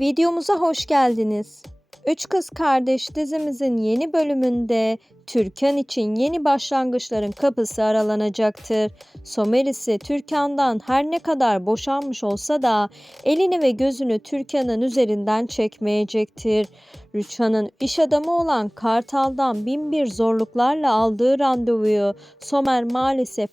Videomuza hoş geldiniz. Üç Kız Kardeş dizimizin yeni bölümünde Türkan için yeni başlangıçların kapısı aralanacaktır. Somer ise Türkan'dan her ne kadar boşanmış olsa da elini ve gözünü Türkan'ın üzerinden çekmeyecektir. Rüçhan'ın iş adamı olan Kartal'dan bin bir zorluklarla aldığı randevuyu Somer maalesef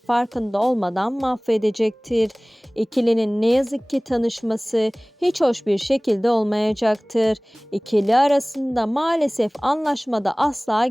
farkında olmadan mahvedecektir. İkilinin ne yazık ki tanışması hiç hoş bir şekilde olmayacaktır. İkili arasında maalesef anlaşmada asla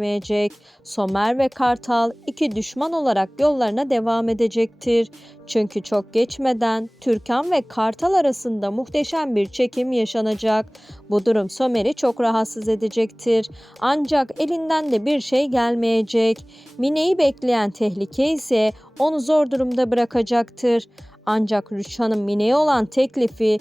gerçekleşmeyecek. Somer ve Kartal iki düşman olarak yollarına devam edecektir. Çünkü çok geçmeden Türkan ve Kartal arasında muhteşem bir çekim yaşanacak. Bu durum Somer'i çok rahatsız edecektir. Ancak elinden de bir şey gelmeyecek. Mine'yi bekleyen tehlike ise onu zor durumda bırakacaktır. Ancak Rüşhan'ın Mine'ye olan teklifi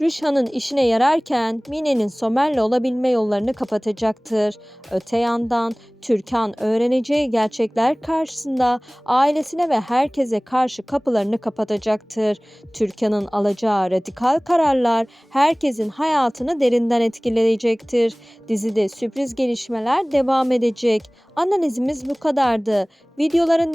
Rüşhan'ın işine yararken Mine'nin Somer'le olabilme yollarını kapatacaktır. Öte yandan Türkan öğreneceği gerçekler karşısında ailesine ve herkese karşı kapılarını kapatacaktır. Türkan'ın alacağı radikal kararlar herkesin hayatını derinden etkileyecektir. Dizide sürpriz gelişmeler devam edecek. Analizimiz bu kadardı. Videoların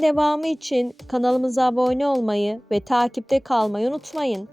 devamı için kanalımıza abone olmayı ve takipte kalmayı unutmayın.